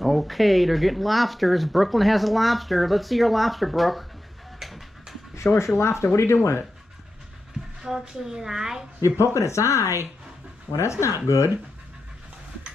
Okay, they're getting lobsters. Brooklyn has a lobster. Let's see your lobster, Brooke. Show us your lobster. What are you doing with it? Poking an eye. You're poking its eye. Well, that's not good.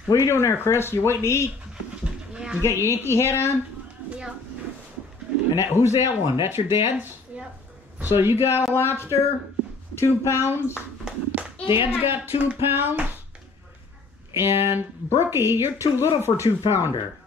What are you doing there, Chris? You waiting to eat? Yeah. You got your Yankee hat on? Yep. And that, who's that one? That's your dad's? Yep. So you got a lobster, two pounds. Dad's And got two pounds. And Brookie, you're too little for two pounder.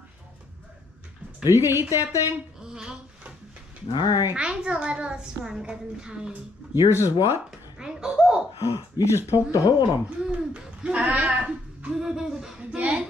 Are you gonna eat that thing? Mhm. All right. Mine's the littlest one because I'm tiny. Yours is what? Mine. Oh! You just poked a hole in them. Ah, Did?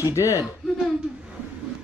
She did.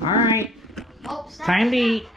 All right. Oh. Time to eat.